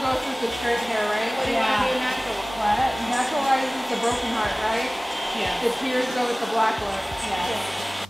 Goes with the straight hair, right? What do you Yeah. want to do natural? What? Naturalizes the broken heart, right? Yes. The tears go with the black look. Yes.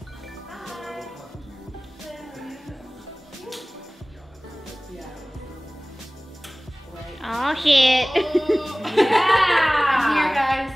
Oh shit. Oh, yeah. Here, guys.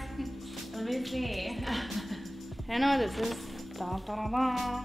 Let me see. I don't know what this is. Da, da, da, da.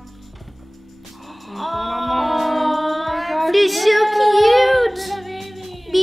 Oh,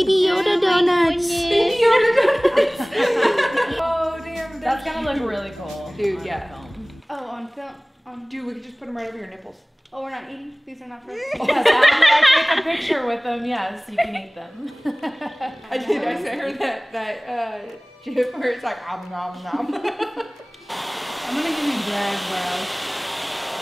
Baby Yoda donuts. Baby Yoda donuts. oh damn. That's gonna look really cool. Dude, on yeah. film. Oh, on film. On. Dude, we could just put them right over your nipples. Oh, we're not eating. These are not for us. Yes, I take a picture with them, yes, you can eat them. I did. I sent her that that uh, gif where it's like om nom nom. I'm gonna give you drag, bro.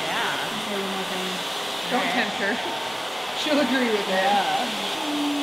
Yeah. Say one more thing. Don't tempt her. She'll agree with it. Yeah.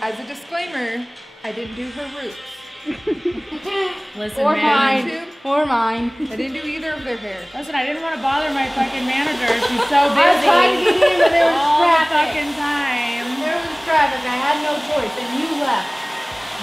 As a disclaimer, I didn't do her roots. Listen, Or man. mine. Or mine. I didn't do either of their hair. Listen, I didn't want to bother my fucking manager. She's so busy. I was trying to get in, but there was all traffic. fucking time. There was traffic. I had no choice, and you left.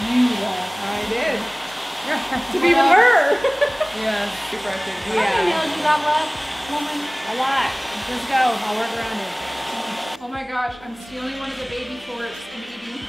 You left. I did. To be with her. Yeah, Yes. Depressing. How many nails you got left, woman? A lot. Just go. I'll work around it. Oh my gosh, I'm stealing one of the baby forks and eating.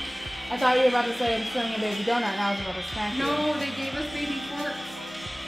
I thought you were about to say I'm stealing a baby donut, and I was about to smack you. No, they gave us baby forks.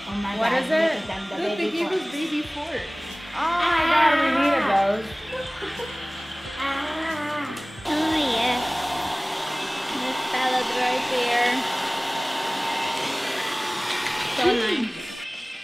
Oh my What god. is look it? the Look, they gave forks. us baby forks. Oh my god, we needed those. Ah. Oh yeah. This salad right here. So nice.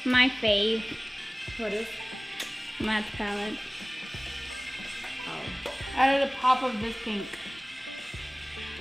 My fave. What is? Matte palette. Added a pop of this pink.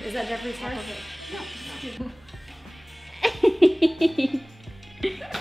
Is that Jeffrey's heart?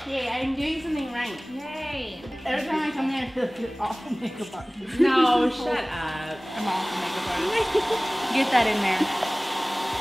Yay, I'm doing something right. Yay. Every time I come here, I feel like an awful makeup artist. No, shut up. I'm awful makeup artist. Get that in there.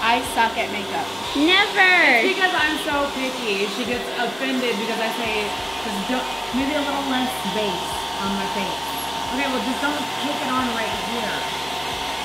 I suck at makeup. Never. Because I'm so picky, she gets offended because I say, just maybe a little less base on my face. Okay, well just don't take it on right here.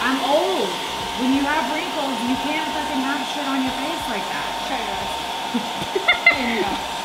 I'm old. When you have wrinkles, you can't fucking have shit on your face like that. Try guys.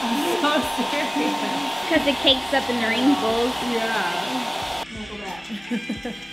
I'm so serious. Because it cakes up in the wrinkles. Yeah. Nickelback.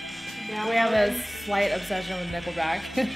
We have a slight obsession with Nickelback.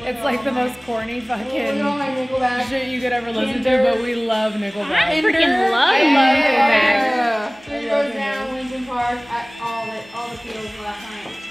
it's like the most corny fucking oh, my Nickelback. shit you could ever listen to, but we love Nickelback. I freaking love I love Nickelback. Yeah. Three Doors Down, Linkin Park, at all the all the fields last night.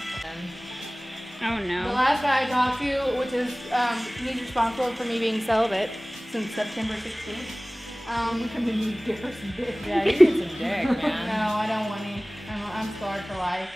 Oh no. The last guy I talked to, which is um, he's responsible for me being celibate since September 16th. Um, I'm gonna need Garrison dick. Yeah, you need some dick, man. no. I don't want any. I'm, I'm scarred for life.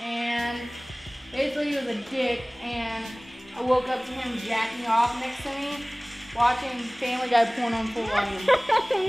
And basically, he was a dick, and I woke up to him jacking off next to me, watching Family Guy porn on full volume.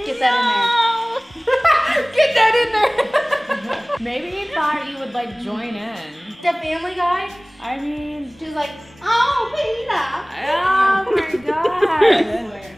Get that no! in there. Get that in there. Maybe he thought you would like join in. In there. The Family Guy, I mean, she's like, oh, Peter. oh my god.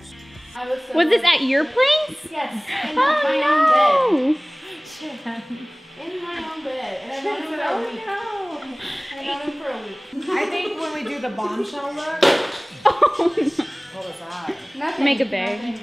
I was, so Was this at your place? Yes, in oh, my own bed. Oh In my own bed. And I've known him for a week. no. I've known him for a week. I think when we do the bombshell look, no. Oh what was that? Nothing. Make a bag.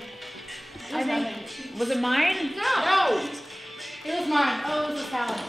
I think, Nothing. was it mine? No. It was mine. Oh, it was a salad.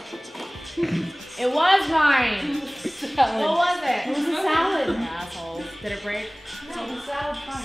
It was mine. Salad. What was it? It was a salad. Assholes. Did it break? No, the salad's fine.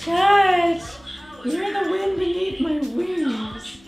Chad, you're the wind beneath my wings.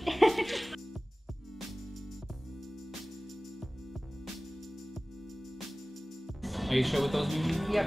Are you sure with those, Mimi? Yep.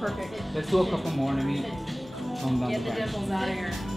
Perfect. Let's do a couple more. Let me calm down Get the the dimples out of here.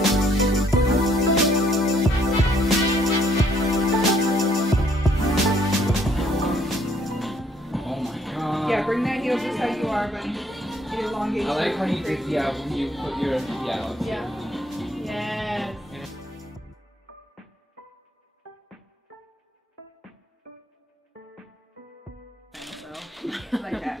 like that.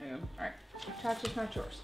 Yeah. Alright. Touch is not yours.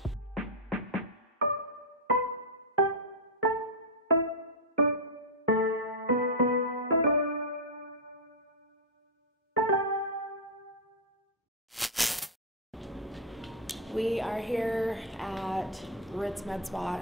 We are here at Ritz Med Spa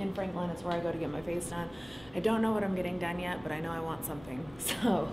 in Franklin. It's where I go to get my face done. I don't know what I'm getting done yet, but I know I want something. So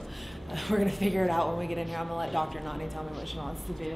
uh, we're gonna figure it out when we get in here. I'm gonna let Dr. Nani tell me what she wants to do.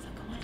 So come on.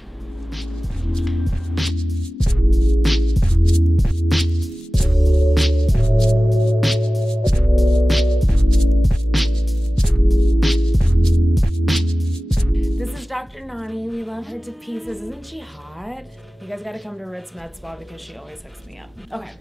This is Dr. Nani. We love her to pieces. Isn't she hot? You guys gotta come to Ritz Med Spa because she always hooks me up. Okay.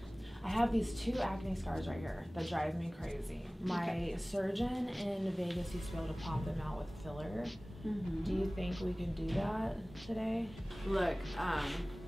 I have these two acne scars right here that drive me crazy. My surgeon in Vegas used to be able to pop them out with filler. Mm-hmm. Do you think we can do that today? Look, um,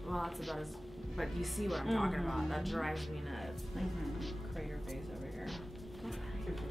well, that's about as, but you see what I'm talking mm-hmm. about. That drives me nuts. Like, mm-hmm. crater face over here.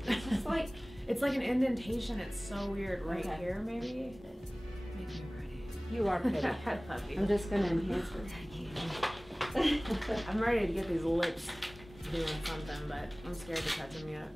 It's like, it's like an indentation. It's so weird right Okay. here, maybe. Make me. You are pretty. I love you. I'm just gonna enhance it. I'm ready to get these lips doing something, but I'm scared to touch them yet.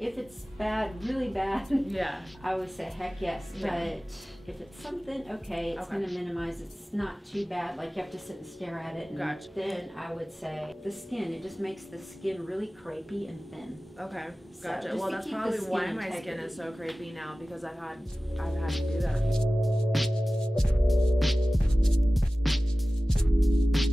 If it's bad, really bad, Yeah. I would say heck yes. Yeah. But if it's something, okay, it's Okay. gonna minimize. It's not too bad. Like you have to sit and stare at it. And Gotcha. Then I would say the skin. It just makes the skin really crepey and thin. Okay. So, Gotcha. well, that's probably why my skin is so crepey now because I've had I've had to do that.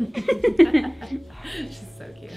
She's so cute.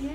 Yay!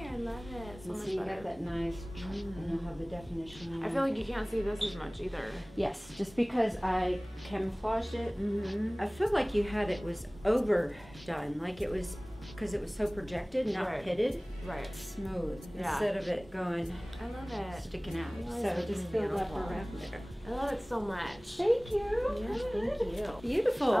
I love it. So And much you better. got that nice. I don't have the definition. I feel like you can't see this as much either. yes, just because I camouflaged it. Mm-hmm. I feel like you had it was overdone, like it was because it was so projected, not Right. pitted, Right. smooth Yeah. instead of it going I love it. sticking out. So just filled up around there. I love it so much. Thank you. Yes, thank you. Beautiful. I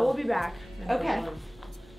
will be back. Okay. couple of-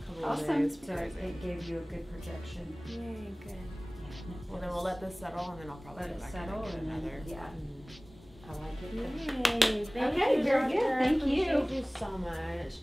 couple of awesome. So it gave you a good projection. Yay, good. Yeah, Well, then we'll let this settle, and then I'll probably let it settle in and and then get another. yeah, mm-hmm. I like it. Yay! Thank Okay, you, very good. Thank you. Thank you so much.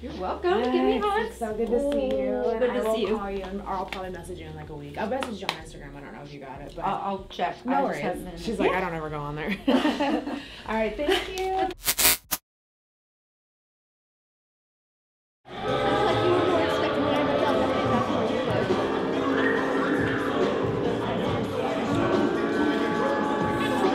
You're welcome. Give me Yes, hugs. It's so good to see you. Oh, And Good I to will see you. call you, and- I'll probably message you in like a week. I'll message you on Instagram. I don't know if you got it, but I'll, I'll check. No worries. haven't been in She's like, Yeah. I don't ever go on there. All right, thank you.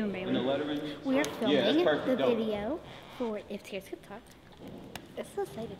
doing, And the Bailee? lettering. We are filming perfect. the Don't- video for If Tears Could Talk. It's so excited.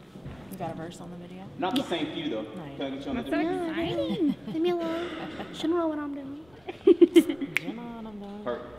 You got a verse on the video? Not the same few though. Nice. Can I get you on the That's so different- exciting. Leave me alone. Shouldn't know what I'm doing. Come on, I'm done. Perfect.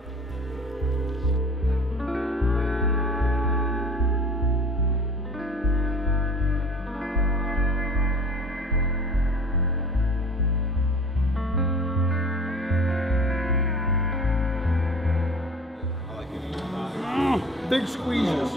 Big squeezes.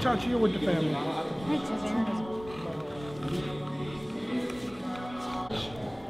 Chachi, you're with the family.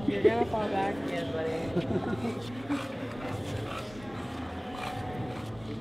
You're gonna fall back again, buddy.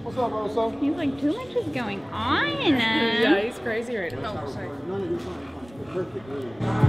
What's up, Oso? He's like, too much is going on. yeah, he's crazy right now. Oh, sorry.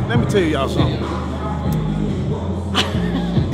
Let me tell y'all something.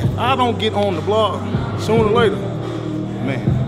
if I don't get on the blog sooner or later, man,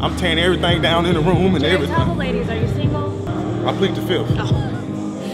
I'm tearing everything down in the room and Jerry, tell the everything. ladies, are you single? I plead the fifth. Oh.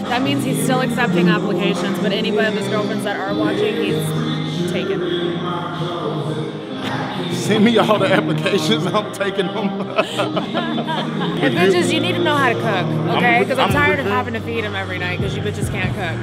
That means he's still accepting applications, but anybody of his girlfriends that are watching, he's taken. Send me all the applications. I'm taking them. And bitches, you need to know how to cook, okay? Because I'm, I'm tired of having to feed him every night because you bitches can't cook.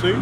See,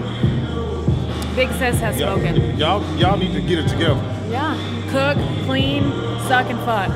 Big sis has spoken. y'all, y'all need to get it together. Yeah. Cook, clean, suck, and fuck.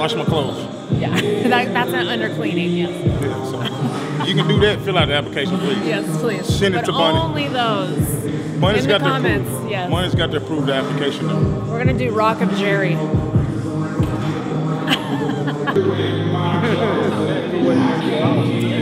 I'm gonna wash my clothes. Yeah. that, that's an under cleaning, yes. Yeah, so you can do that. Fill out the application, please. Yes, please. Send it but to Bunnie. only those. Money's in the got to comments, approve. yes. Money's got to approve the application. Though. We're gonna do Rock of Jerry.